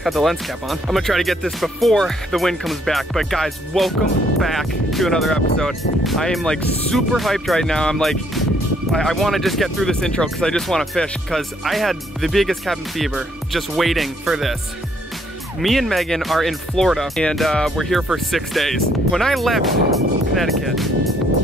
go. Got the lens cap on. I'm gonna try to get this before the wind comes back. But guys, welcome back to another episode. I am like super hyped right now. I'm like, I, I wanna just get through this intro because I just wanna fish because I had the biggest cabin fever just waiting for this. Me and Megan are in Florida and uh, we're here for six days. When I left Connecticut,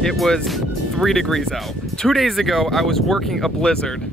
it was three degrees out. Two days ago, I was working a blizzard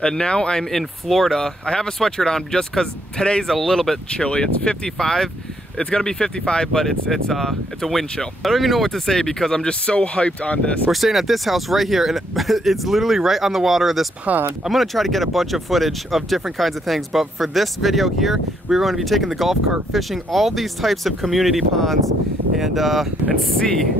and now I'm in Florida. I have a sweatshirt on just because today's a little bit chilly. It's 55. It's gonna be 55, but it's it's uh it's a wind chill. I don't even know what to say because I'm just so hyped on this. We're staying at this house right here, and it's literally right on the water of this pond. I'm gonna try to get a bunch of footage of different kinds of things, but for this video here, we're going to be taking the golf cart, fishing all these types of community ponds, and uh, and see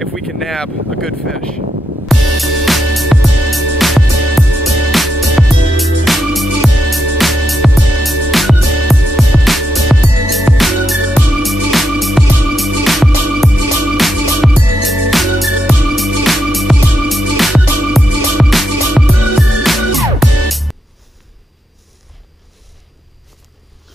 if we can nab a good fish.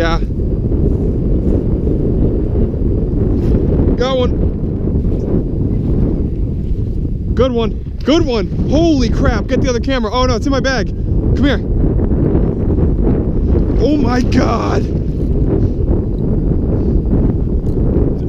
Yeah. Got one. Good one. Good one. Holy crap. Get the other camera. Oh no, it's in my bag. Come here. Oh my God.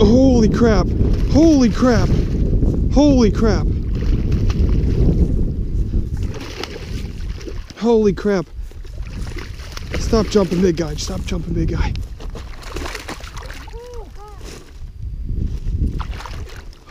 Holy crap. Holy crap. Holy crap. Holy crap. Stop jumping, big guy. Stop jumping, big guy.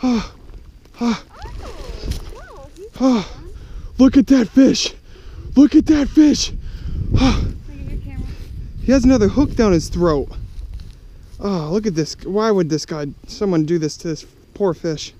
Oh, oh, oh, look at that fish. Look at that fish. Oh. He has another hook down his throat. Oh, look at this. Why would this guy, someone do this to this poor fish?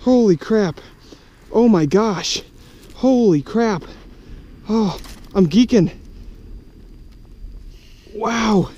Holy crap. Oh my gosh. Holy crap. Oh, I'm geeking. Wow.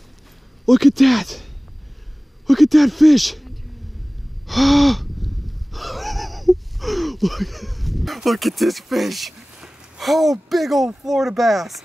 Look at that. Look at that fish. Oh. look, look at this fish. Oh, big old Florida bass.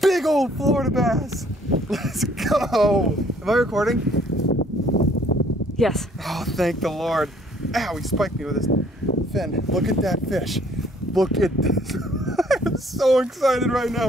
Big old Florida bass. Let's go. Am I recording? Yes. Oh, thank the Lord. Ow, he spiked me with his fin. Look at that fish. Look at this. I'm so excited right now.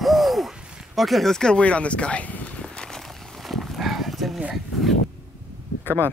Woo! Okay, let's get a weight on this guy. It's in here. Come on.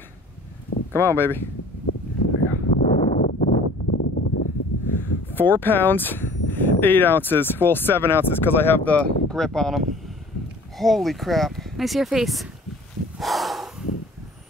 Come on, baby. There we go. Four pounds, eight ounces. Well, seven ounces because I have the grip on him. Holy crap. I see your face.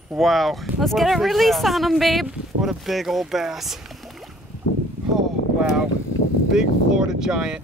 Wow. Let's What get a big release bass. on him, babe. What a big old bass. Oh, wow. Big Florida giant.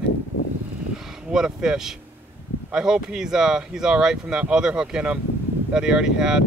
What a fish. I hope he's uh he's all right from that other hook in him that he already had.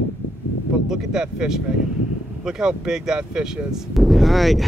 But look at that fish, Megan. Look how big that fish is. All right.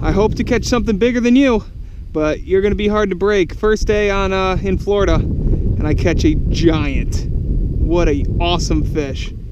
I hope to catch something bigger than you, but you're gonna be hard to break. First day on uh in Florida, and I catch a giant. What a awesome fish.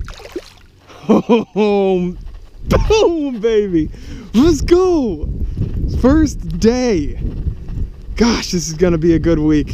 Oh, boom, baby. Let's go. First day. Gosh, this is gonna be a good week.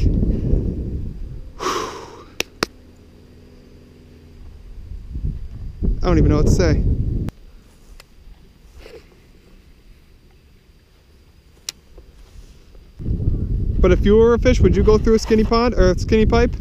Whew. I don't even know what to say. But if you were a fish, would you go through a skinny pond or a skinny pipe?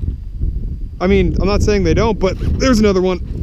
I mean, I'm not saying they don't, but there's another one.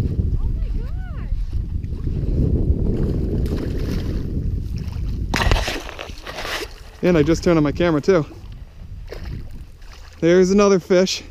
And I just turned on my camera too. There's another fish.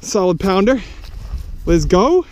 Solid pounder. Let's go.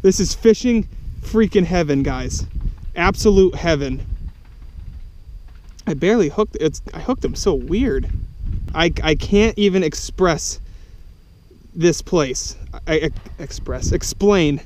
This is fishing freaking heaven, guys. Absolute heaven. I barely hooked it's I hooked him so weird. I I can't even express this place. I, I express explain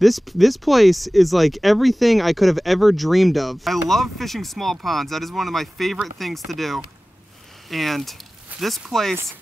this this place is like everything I could have ever dreamed of. I love fishing small ponds. That is one of my favorite things to do. And this place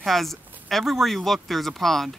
has everywhere you look there's a pond.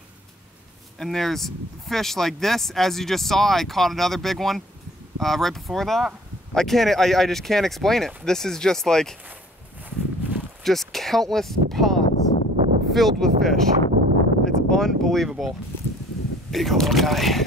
and there's fish like this. As you just saw, I caught another big one uh, right before that. I can't, I, I just can't explain it. This is just like, just countless ponds filled with fish. It's unbelievable. Big old guy.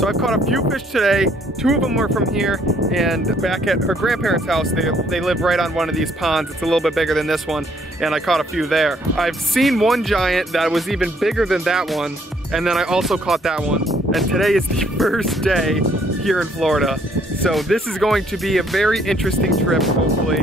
So I've caught a few fish today. Two of them were from here and back at her grandparents' house, they, they live right on one of these ponds. It's a little bit bigger than this one and I caught a few there. I've seen one giant that was even bigger than that one and then I also caught that one. And today is the first day here in Florida. So this is going to be a very interesting trip, hopefully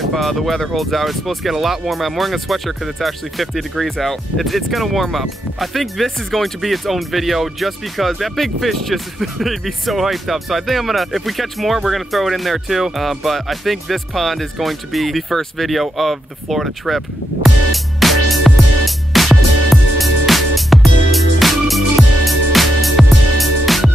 if uh, the weather holds out. It's supposed to get a lot warmer. I'm wearing a sweatshirt because it's actually 50 degrees out. It's, it's gonna warm up. I think this is going to be its own video just because that big fish just made me so hyped up. So I think I'm gonna, if we catch more, we're gonna throw it in there too. Uh, but I think this pond is going to be the first video of the Florida trip.